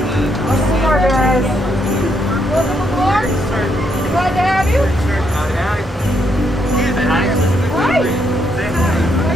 good. I'll see you guys. Welcome aboard. Glad to have you. Hi.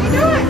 You doing?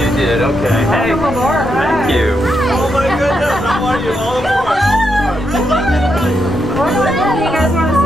You did, okay. Hey. Thank you. Oh my goodness, How are you all aboard. Come on. Come. You guys want to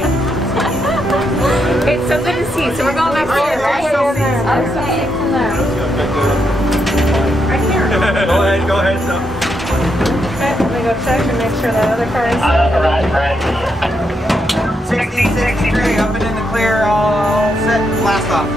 sit in? Check and make sure that other car is. Authorized ready. 1663, up and in the clear, all set, blast off.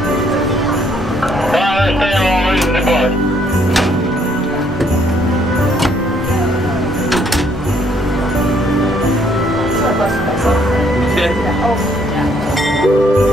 Fire stay always in the board. Thank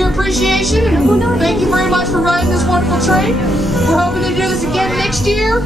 your appreciation. And thank you very much for riding this wonderful train. We're hoping to do this again next year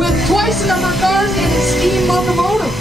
with twice the number of cars and a steam locomotive.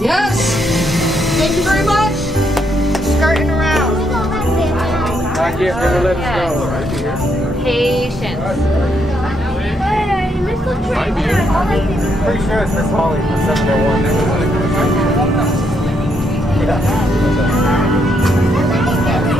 Yes. Thank you very much. Skirting around. Not yet, never let us go. Patience. Pretty sure it's Miss Holly from 701. Yeah.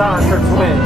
Her twin.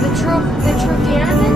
The true, the Deanna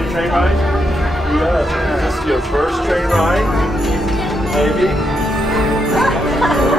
You your train ride? Yes. Is this your first train ride? Maybe. All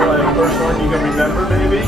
right, first one you can remember, maybe.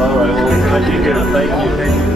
All right. Well, glad you here. Thank you. Thank you.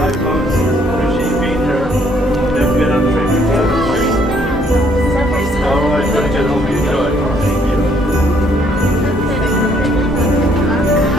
Hi, folks. Appreciate you being here. Never been on the train before. All right, very good. Hope you enjoy. Thank you.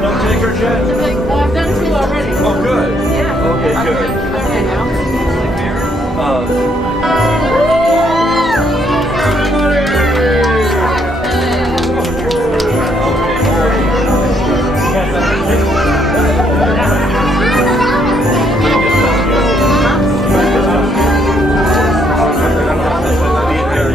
No takers yet? Well, I've done two already. Oh, good. Yeah. Okay, good.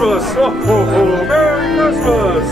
Christmas. Oh, oh, oh. Merry Christmas.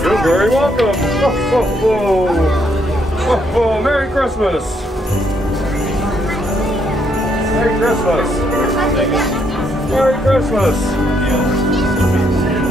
You're very welcome. Oh, oh, oh. Oh, oh. Merry Christmas. Merry Christmas. Merry Christmas.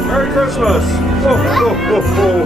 Merry Christmas. Oh, oh, oh, oh.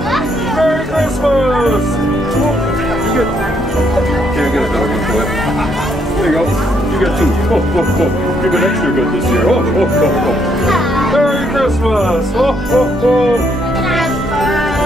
Merry Christmas. Oh, you get, here, get a better one for you. There you go. You got two. Oh, oh, oh. You've been extra good this year. Oh, oh, oh, oh. Merry Christmas. Oh, oh, oh.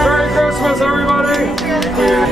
Merry Christmas, everybody.